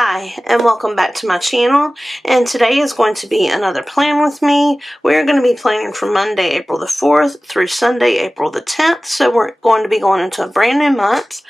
Hi, and welcome back to my channel, and today is going to be another plan with me. We're going to be planning from Monday, April the 4th through Sunday, April the 10th, so we're going to be going into a brand new month.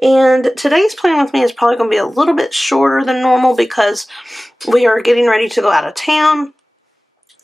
And today's plan with me is probably going to be a little bit shorter than normal because we are getting ready to go out of town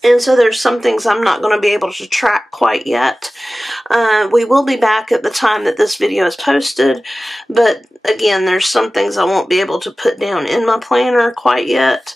and so there's some things I'm not going to be able to track quite yet. Uh, we will be back at the time that this video is posted, but again, there's some things I won't be able to put down in my planner quite yet.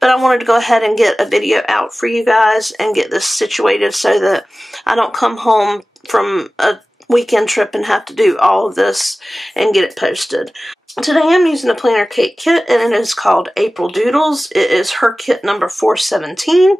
But I wanted to go ahead and get a video out for you guys and get this situated so that I don't come home from a weekend trip and have to do all of this and get it posted. Today I'm using the Planner Kate kit and it is called April Doodles. It is her kit number 417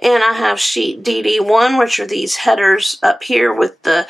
and I have sheet DD1 which are these headers up here with the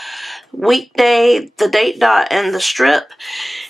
weekday, the date dot, and the strip.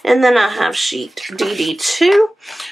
And then I have sheet DD2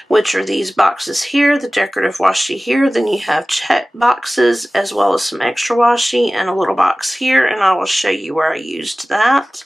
which are these boxes here, the decorative washi here. Then you have check boxes as well as some extra washi and a little box here and I will show you where I used that.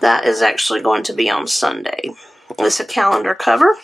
That is actually going to be on Sunday. It's a calendar cover.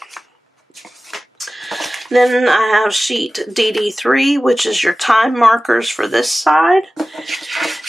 Then I have sheet DD3, which is your time markers for this side.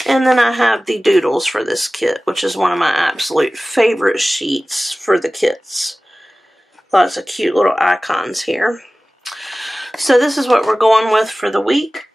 And then I have the doodles for this kit, which is one of my absolute favorite sheets for the kits. Lots of cute little icons here. So this is what we're going with for the week.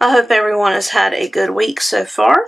I hope everyone has had a good week so far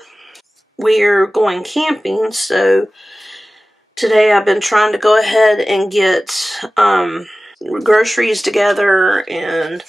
we're going camping, so today I've been trying to go ahead and get um, groceries together and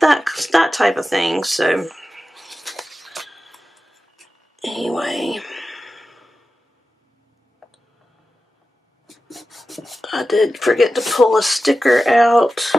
that that type of thing. So anyway, I did forget to pull a sticker out.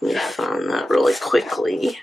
Let me find that really quickly.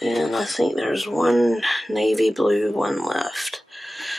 And I think there's one navy blue one left.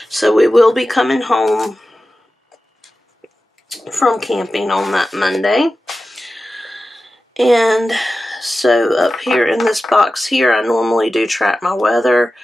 So we will be coming home from camping on that Monday. And so up here in this box here, I normally do track my weather.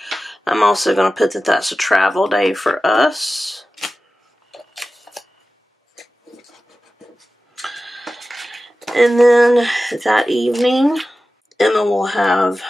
I'm also going to put that that's a travel day for us. And then that evening, Emma will have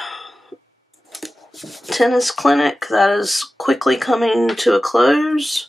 tennis clinic that is quickly coming to a close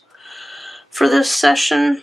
for this session.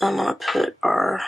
I'm going to put our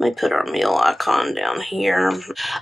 let me put our meal icon down here.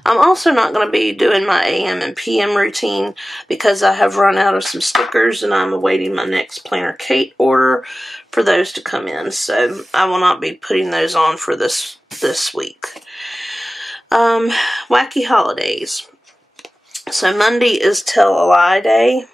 I'm also not going to be doing my AM and PM routine because I have run out of some stickers and I'm awaiting my next Planner Kate order for those to come in. So I will not be putting those on for this this week. Um, wacky holidays. So Monday is Tell a Lie Day.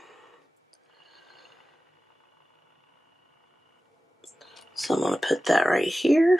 So I'm going to put that right here.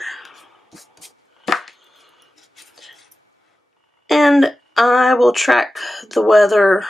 And I will track the weather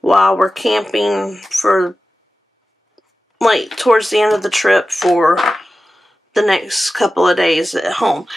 while we're camping for like towards the end of the trip for the next couple of days at home.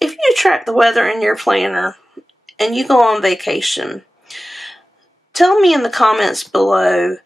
If you track the weather in your planner and you go on vacation, tell me in the comments below,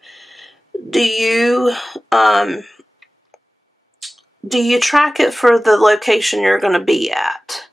do you um, do you track it for the location you're going to be at?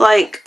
Like,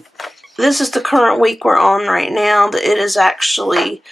this is the current week we're on right now. It is actually,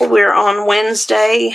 we're on Wednesday,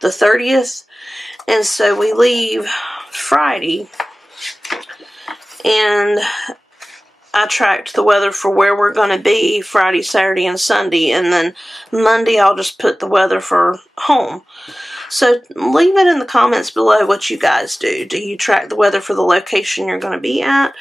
the 30th. And so we leave Friday. And I tracked the weather for where we're going to be Friday, Saturday, and Sunday. And then Monday, I'll just put the weather for home. So leave it in the comments below what you guys do. Do you track the weather for the location you're going to be at?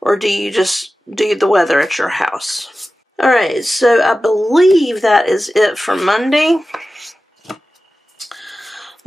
Or do you just do the weather at your house? Alright, so I believe that is it for Monday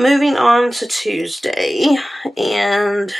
moving on to Tuesday, and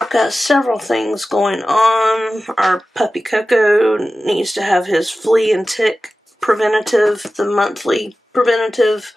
I've got several things going on. Our puppy Coco needs to have his flea and tick preventative, the monthly preventative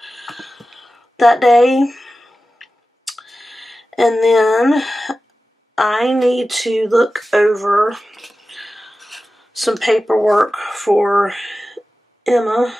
that day. And then I need to look over some paperwork for Emma.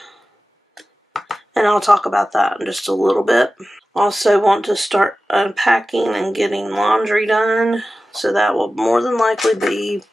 And I'll talk about that in just a little bit. Also want to start unpacking and getting laundry done. So that will more than likely be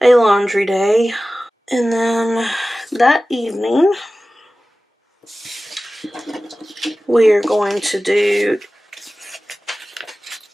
a laundry day. And then that evening, we are going to do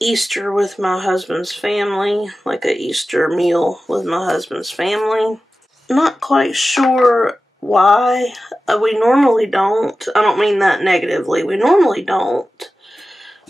Easter with my husband's family, like a Easter meal with my husband's family. Not quite sure why. Uh, we normally don't. I don't mean that negatively. We normally don't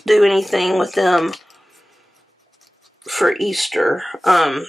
do anything with them for Easter. Um,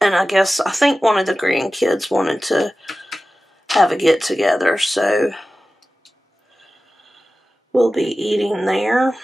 and I guess I think one of the grandkids wanted to have a get together, so we'll be eating there.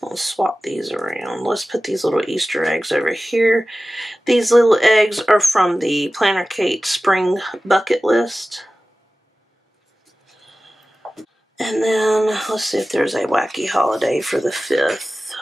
I'll swap these around. Let's put these little Easter eggs over here. These little eggs are from the Planner Kate Spring Bucket List. And then let's see if there's a wacky holiday for the 5th.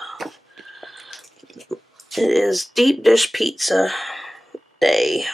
It is Deep Dish Pizza Day.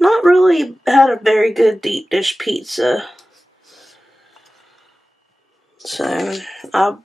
Not really had a very good deep dish pizza so I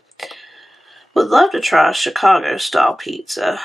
would love to try Chicago style pizza.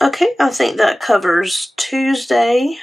Okay, I think that covers Tuesday.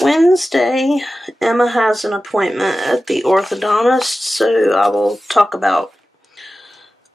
Wednesday, Emma has an appointment at the orthodontist, so I will talk about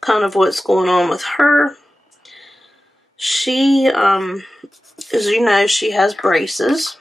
kind of what's going on with her. She, um, as you know, she has braces.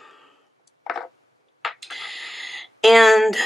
And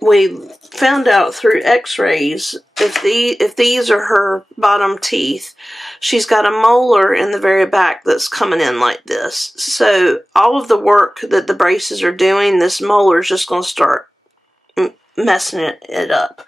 we found out through x-rays if the if these are her bottom teeth she's got a molar in the very back that's coming in like this. So all of the work that the braces are doing this molar is just going to start messing it, it up.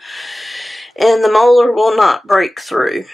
And the molar will not break through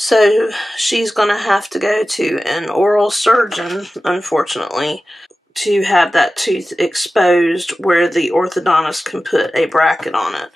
so she's going to have to go to an oral surgeon unfortunately to have that tooth exposed where the orthodontist can put a bracket on it.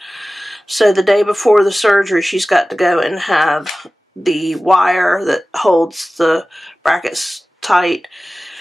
So the day before the surgery, she's got to go and have the wire that holds the brackets tight.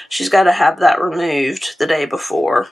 She's got to have that removed the day before.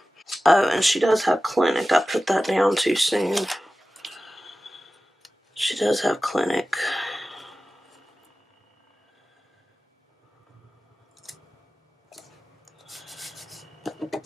Oh, and she does have clinic. I put that down too soon. She does have clinic.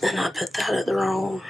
And I put that at the wrong.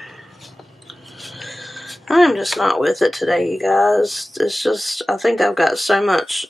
I'm just not with it today, you guys. It's just, I think I've got so much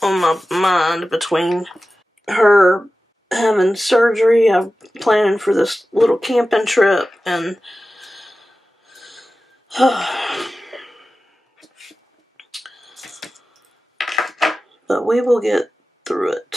on my mind between her having surgery, I'm planning for this little camping trip, and but we will get through it.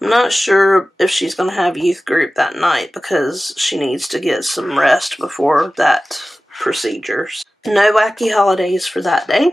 I'm not sure if she's going to have youth group that night because she needs to get some rest before that procedure. No wacky holidays for that day.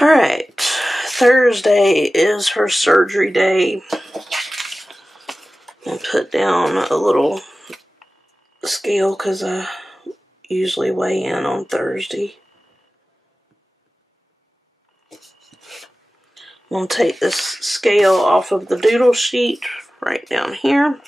Alright, Thursday is her surgery day. I'll put down a little scale because I usually weigh in on Thursday. I'm going to take this scale off of the doodle sheet right down here.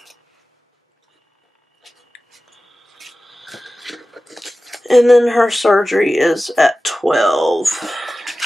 And then her surgery is at 12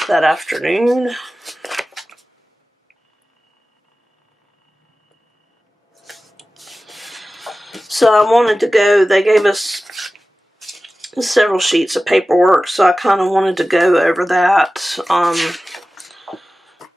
that afternoon. So I wanted to go, they gave us several sheets of paperwork, so I kind of wanted to go over that. Um,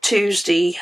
Tuesday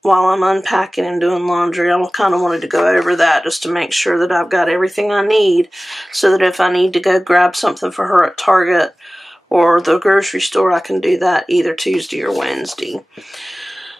while I'm unpacking and doing laundry. I kind of wanted to go over that just to make sure that I've got everything I need so that if I need to go grab something for her at Target or the grocery store, I can do that either Tuesday or Wednesday.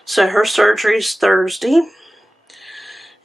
So her surgery's Thursday.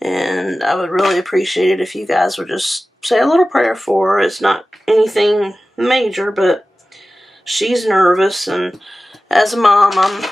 And I would really appreciate it if you guys would just say a little prayer for her. It's not anything major, but she's nervous. And as a mom, I'm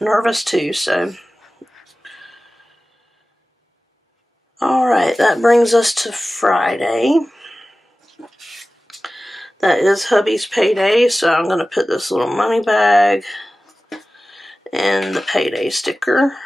nervous too, so. Alright, that brings us to Friday. That is hubby's payday, so I'm going to put this little money bag and the payday sticker.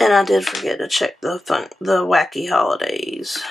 And I did forget to check the fun, the wacky holidays.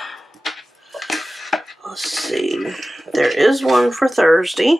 Let's see. There is one for Thursday.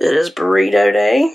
It is burrito day.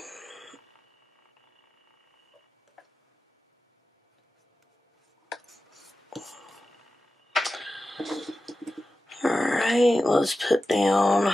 Alright, let's put down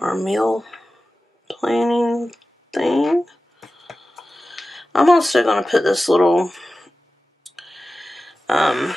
our meal planning thing. I'm also going to put this little um,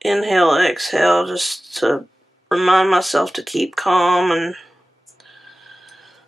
inhale, exhale, just to remind myself to keep calm and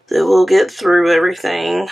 that we'll get through everything.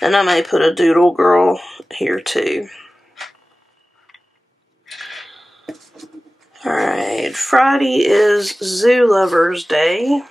And I may put a doodle girl here too. Alright, Friday is Zoo Lovers Day.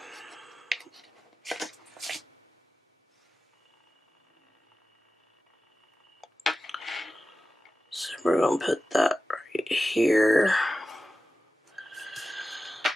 So we're going to put that right here.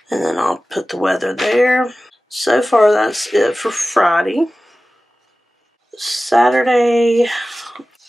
And then I'll put the weather there. So far, that's it for Friday. Saturday,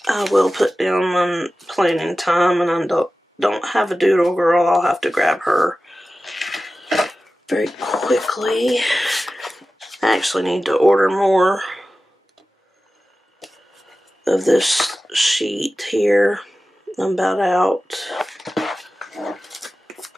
I will put down my planning time, and I don't don't have a doodle girl, I'll have to grab her very quickly. I actually need to order more of this sheet here. I'm about out.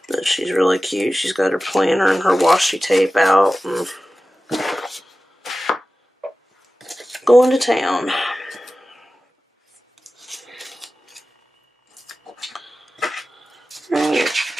But she's really cute. She's got her planner and her washi tape out. And going to town.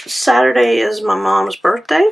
Saturday is my mom's birthday.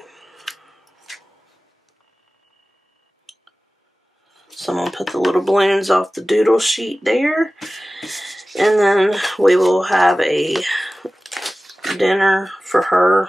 So I'm going to put the little balloons off the doodle sheet there. And then we will have a dinner for her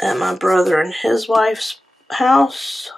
at my brother and his wife's house.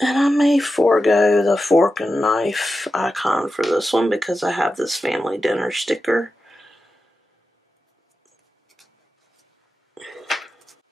And I may forego the fork and knife icon for this one because I have this family dinner sticker.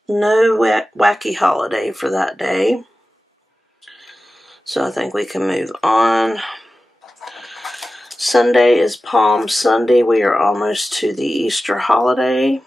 No wacky holiday for that day. So I think we can move on. Sunday is Palm Sunday. We are almost to the Easter holiday.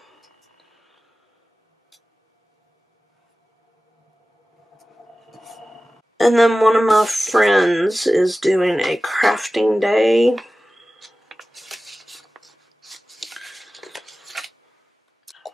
And then one of my friends is doing a crafting day.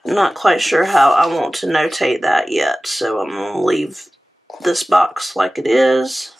I'm not quite sure how I want to notate that yet, so I'm going to leave this box like it is.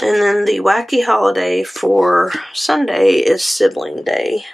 And then the wacky holiday for Sunday is sibling day.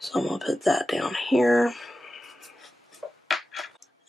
So I'm going to put that down here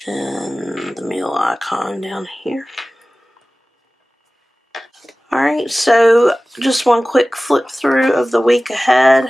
and the meal icon down here. Alright, so just one quick flip through of the week ahead.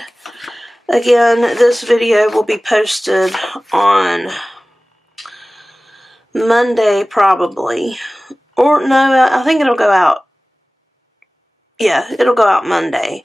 Again, this video will be posted on Monday probably. Or no, I think it'll go out. Yeah, it'll go out Monday.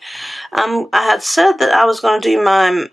Um, I had said that I was going to do my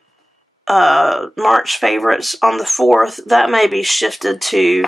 uh, March favorites on the 4th. That may be shifted to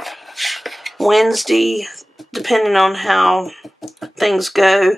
Wednesday, depending on how things go.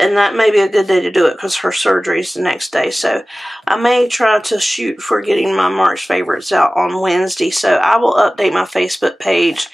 And that may be a good day to do it because her surgery is the next day. So I may try to shoot for getting my March favorites out on Wednesday. So I will update my Facebook page.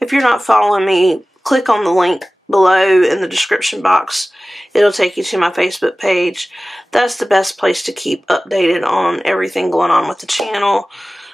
If you're not following me, click on the link below in the description box. It'll take you to my Facebook page. That's the best place to keep updated on everything going on with the channel.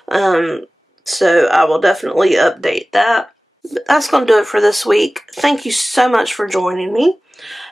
Um, so I will definitely update that. But that's going to do it for this week. Thank you so much for joining me.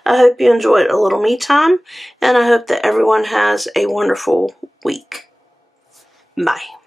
I hope you enjoyed a little me time, and I hope that everyone has a wonderful week. Bye.